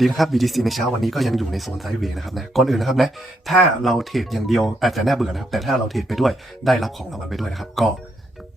ดีนะครับ BTC ในเช้าวันนี้ก็ยังอยู่ในโซนไซด์เวย์นะครับนะ ก่อนอื่นนะครับนะ ถ้าเราเทรดอย่างเดียวอาจจะน่าเบื่อนะครับ แต่ถ้าเราเทรดไปด้วยได้รับของรางวัลไปด้วยนะครับ ก็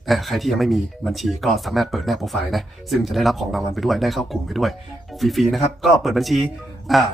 อ่าใครที่ยังไม่มีบัญชีก็สามารถเปิดหน้าโปรไฟล์นะ ซึ่งจะได้รับของรางวัลไปด้วย ได้เข้ากลุ่มไปด้วย ฟรีๆนะครับ ก็เปิดบัญชี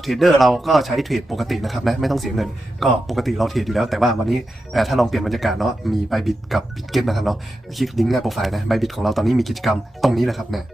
เทรดเดอร์เราก็ใช้เทรดปกตินะครับนะ ไม่ต้องเสียเงิน ก็ปกติเราเทรดอยู่แล้ว แต่ว่าวันนี้อ่าถ้าลองเปลี่ยนบรรยากาศเนาะ มีไบบิตกับบิตเก็ตนะครับเนาะ คลิกลิงก์หน้าโปรไฟล์นะไบบิตของเราตอนนี้มีกิจกรรมตรงนี้เลยครับเนี่ย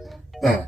อ่า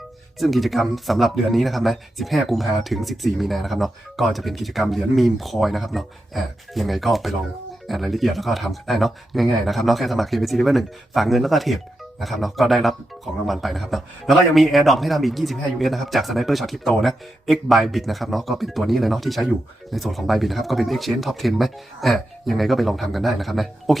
ซึ่งกิจกรรมสำหรับเดือนนี้นะครับนะ 15 กุมภาถึง 14 มีนานะครับเนาะ ก็จะเป็นกิจกรรมเหรียญมีมคอยนะครับเนาะ อ่า ยังไงก็ไปลองอ่านรายละเอียดแล้วก็ทำได้เนาะ ง่ายๆนะครับเนาะ แค่สมัคร KBC Level 1ฝากเงินแล้วก็เทรดนะครับเนาะก็ได้รับของรางวัลไปนะครับเนาะแล้วก็ยังมี Air Drop ให้ทำอีก 25 US นะครับ จาก Sniper Shot Crypto นะ X Bybit นะครับเนาะก็เป็นตัวนี้เลยเนาะที่ใช้อยู่ในส่วนของ Bybit นะครับ ก็เป็น Exchange Top 10ไหมอ่ายังไงก็ไปลองทำกันได้นะครับนะโอเค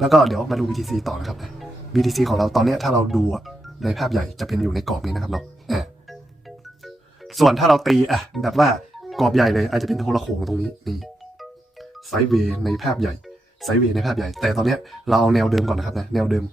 แล้วก็เดี๋ยวมาดู BTC ต่อนะครับนะ BTC ของเราตอนนี้ถ้าเราดูในภาพใหญ่จะเป็นอยู่ในกรอบนี้นะครับเนาะ ส่วนถ้าเราตีอะแบบว่ากรอบใหญ่เลยอาจจะเป็นโทรโขงตรงนี้นี่ไซด์เวในภาพใหญ่ไซด์เวในภาพใหญ่ แต่ตอนเนี้ยเราเอาแนวเดิมก่อนนะครับนะแนวเดิม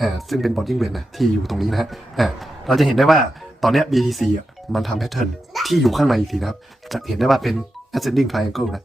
อ่าซึ่งเป็นบอลจิ้งเวนนะที่อยู่ตรงนี้นะฮะอ่าเราจะเห็นได้ว่าตอนเนี้ย BTC อะมันทำแพทเทิร์นที่อยู่ข้างในอีกทีนะครับ จะเห็นได้ว่าเป็น ascending triangle นะ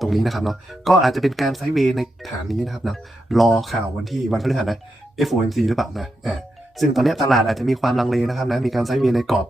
ตรงนี้นะครับเนาะก็อาจจะเป็นการไซด์เวในฐานนี้นะครับเนาะรอข่าววันที่วันพฤหัสนะ FOMC หรือเปล่านะอ่าซึ่งตอนนี้ตลาดอาจจะมีความลังเลนะครับนะมีการไซด์เวในกรอบ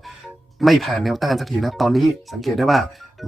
ไม่ผ่านแนวต้านสักทีนะครับ ตอนนี้สังเกตได้ว่า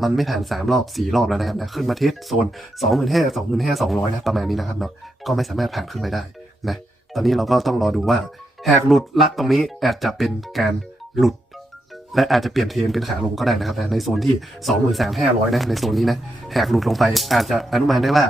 มันไม่ผ่าน 3 รอบ 4 รอบแล้วนะครับนะขึ้นมาเทสโซน 2 5 0 0 0 2 5 0 0 200นะประมาณนี้นะครับเนาะก็ไม่สามารถผ่านขึ้นไปได้นะตอนนี้เราก็ต้องรอดูว่าหากหลุดลักตรงนี้อาจจะเป็นการหลุด และอาจจะเปลี่ยนเทรนเป็นขาลงก็ได้นะครับนะในโซนที่ 23,500นะในโซนนี้นะหากหลุดลงไปอาจจะอนุมานได้ว่า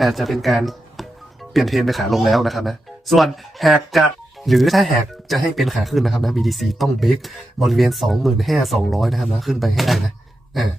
อาจจะเป็นการเปลี่ยนเทรนเป็นขาลงแล้วนะครับนะส่วนหากจะ หรือถ้าหากจะให้เป็นขาขึ้นนะครับนะ BTC ต้องเบรกบริเวณ 25,200 นะครับนะขึ้นไปให้ได้นะเออ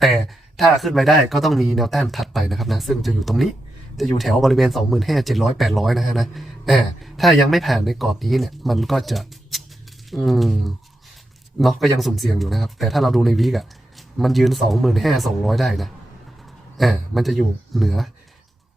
แต่ถ้าขึ้นไปได้ก็ต้องมีแนวต้านถัดไปนะครับนะ ซึ่งจะอยู่ตรงนี้จะอยู่แถวบริเวณ 25,700 800 นะฮะนะเออถ้ายังไม่ผ่านในกรอบนี้เนี่ยมันก็จะ อืมเนาะก็ยังสุ่มเสี่ยงอยู่นะครับ แต่ถ้าเราดูในวีกอะมันยืนสองหมื่นห้าสองร้อยได้นะเออมันจะอยู่เหนือ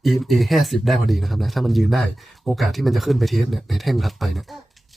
EMA ห้าสิบได้พอดีนะครับนะถ้ามันยืนได้โอกาสที่มันจะขึ้นไปเทสเนี่ยในแท่งถัดไปเนี่ย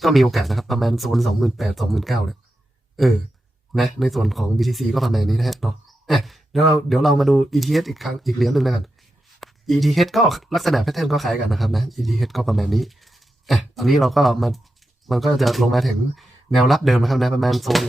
ก็มีโอกาสนะครับ ประมาณโซนสองหมื่นแปดสองหมื่นเก้าเนี่ยเออนะในส่วนของ BTC ก็ประมาณนี้นะฮะเนาะเอะเดี๋ยวเราเดี๋ยวเรามาดู ETH อีกครั้งอีกเหรียญหนึ่งนะกัน ETH ก็ลักษณะแพทเทิร์นก็คล้ายกันนะครับนะ ETH ก็ประมาณนี้อะตอนนี้เราก็มามันก็จะลงมาถึงแนวรับเดิมนะครับนะประมาณโซน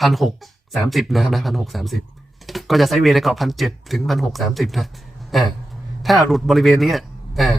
พันหกสามสิบนะครับนะพันหกสามสิบก็จะไซด์เวย์ในกรอบพันเจ็ดถึงพันหกสามสิบนะอ่า ถ้าหลุดบริเวณนี้อ่า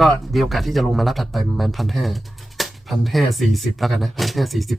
ก็มีโอกาสที่จะลงมารับถัดไปประมาณพันห้าพันห้าสี่สิบแล้วกันนะพันห้าสี่สิบ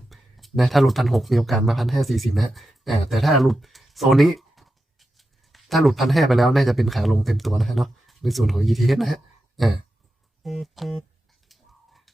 นะถ้าหลุดพันหกมีโอกาสมาพันห้าสี่สิบนะอ่าแต่ถ้าหลุดโซนนี้ ถ้าหลุดพันห้าไปแล้วน่าจะเป็นขาลงเต็มตัวนะฮะเนาะในส่วนของ ETH นะฮะอ่า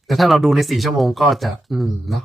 แต่ถ้าเราดูในสี่ชั่วโมงก็จะ อืมเนาะ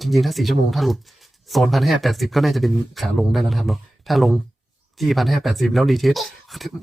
จริงๆ ถ้าสี่ชั่วโมงถ้าหลุดโซนพันห้าแปดสิบก็น่าจะเป็นขาลงได้แล้วนะครับเนาะถ้าลง ที่พันห้าแปดสิบแล้วรีเทส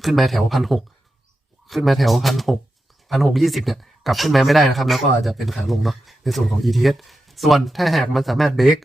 ขึ้นมาแถวพันหกขึ้นมาแถวพันหกพันหกยี่สิบเนี่ยกลับขึ้นมาไม่ได้นะครับ แล้วก็อาจจะเป็นขาลงเนาะในส่วนของ ETH ส่วนถ้าหากมันสามารถเบรก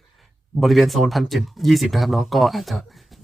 บริเวณโซนพันเจ็ดยี่สิบนะครับเนาะก็อาจจะ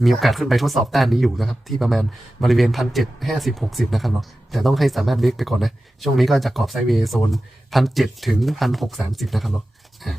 มีโอกาสขึ้นไปทดสอบต้านนี้อยู่นะครับ ที่ประมาณบริเวณพันเจ็ดห้าสิบหกสิบนะครับเนาะแต่ต้องให้สามารถเบรกไปก่อนนะ ช่วงนี้ก็จะกรอบไซด์เวย์โซนพันเจ็ดถึงพันหกสามสิบนะครับเนาะ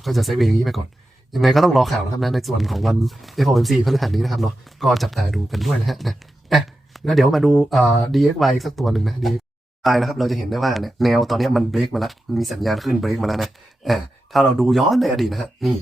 ก็จะไซด์เวย์อย่างนี้ไปก่อน ยังไงก็ต้องรอข่าวนะครับนะในส่วนของวัน FOMC พฤหัสนี้นะครับเนาะก็จับตาดูกันด้วยนะฮะนะอะแล้วเดี๋ยวมาดูเอ่อ DXY อีกสักตัวหนึ่งนะ DXY นะครับเราจะเห็นได้ว่าเนี่ยแนวตอนนี้มันเบรกมาแล้วมันมีสัญญาณขึ้นเบรกมาแล้วนะอ่าถ้าเราดูย้อนในอดีตนะฮะนี่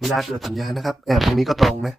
เวลาเกิดสัญญาณนะครับแอบตรงนี้ก็ตรงนะ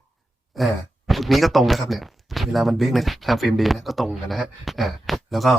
อ่าจุดนี้ก็ตรงนะครับเนี่ยเวลามันเบรกใน time frame day นะก็ตรงกันนะฮะอ่าแล้วก็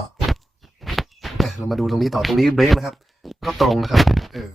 อะเรามาดูตรงนี้ต่อตรงนี้เบรกนะครับ ก็ตรงนะครับ เออ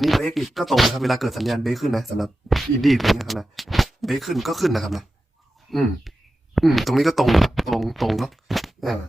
อันนี้เบรกอีกก็ตรงนะครับ เวลาเกิดสัญญาณเบรกขึ้นนะสำหรับอินดี้ตรงนี้ครับนะเบรกขึ้นก็ขึ้นนะครับนะอืม อืม ตรงนี้ก็ตรงนะครับตรงตรงเนาะอ่า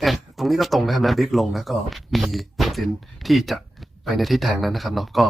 เอ๊ะตรงนี้ก็ตรงนะครับนะเบรกลงนะก็มีเปอร์เซ็นต์ที่จะไปในทิศทางนั้นนะครับเนาะก็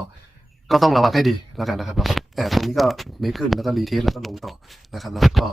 ก็ต้องระวังให้ดีแล้วกันนะครับเนาะแอบตรงนี้ก็เบรกขึ้นแล้วก็รีเทสแล้วก็ลงต่อนะครับเนาะก็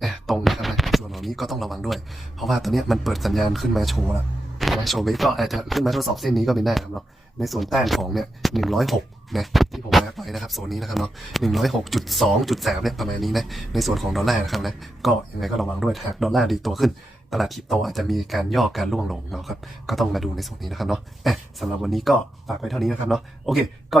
แอบตรงนะครับนะส่วนเหล่านี้ก็ต้องระวังด้วย เพราะว่าตอนเนี้ยมันเปิดสัญญาณขึ้นมาโชว์แล้ว นะโชว์เบสก็อาจจะขึ้นมาทดสอบเส้นนี้ก็เป็นได้ครับเนาะในส่วนแต้านของเนี่ยหนึ่งร้อยหกนะที่ผมแมาร์คไว้นะครับโซนนี้นะครับเนาะหนึ่งร้อยหกจุดสองจุดสามเนี่ยประมาณนี้นะในส่วนของดอลลาร์นะครับนะก็ยังไงก็ระวังด้วยหากดอลลาร์ดีตัวขึ้นตลาดคริปโตอาจจะมีการย่อการล่วงลงเนาะครับ ก็ต้องมาดูในส่วนนี้นะครับเนาะเอ๊ะสำหรับวันนี้ก็ฝากไว้เท่านี้นะครับเนาะ โอเค ก็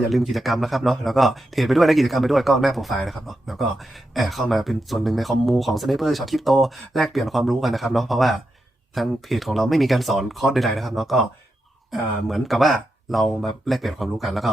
อย่าลืมกิจกรรมนะครับเนาะ แล้วก็เทรดไปด้วยและกิจกรรมไปด้วยก็หน้าโปรไฟล์นะครับเนาะ แล้วก็แอบเข้ามาเป็นส่วนหนึ่งในคอมมูของ Sniper Shot Crypto แลกเปลี่ยนความรู้กันนะครับเนาะ เพราะว่า ทางเพจของเราไม่มีการสอนคอร์สใดๆนะครับเนาะก็เหมือนกับว่าเรามาแลกเปลี่ยนความรู้กัน แล้วก็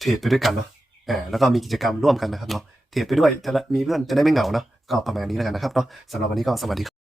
เทรดไปด้วยกันเนาะแล้วก็มีกิจกรรมร่วมกันนะครับเนาะเทรดไปด้วยจะมีเพื่อนจะได้ไม่เหงาเนาะก็ประมาณนี้แล้วกันนะครับเนาะสำหรับวันนี้ก็สวัสดี